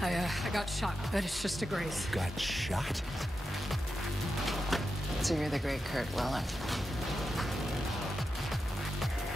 I, uh, I got shot, but it's just a graze. You Got shot? So you're the great Kurt Weller.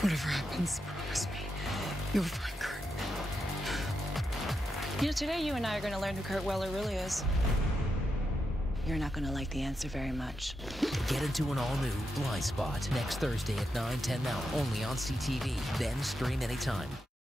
Whatever happens, promise me you'll find Kurt. You know, today you and I are going to learn who Kurt Weller really is. You're not going to like the answer very much. Get into an all-new Blindspot next Thursday at 9, 10 now, only on CTV. Then stream anytime.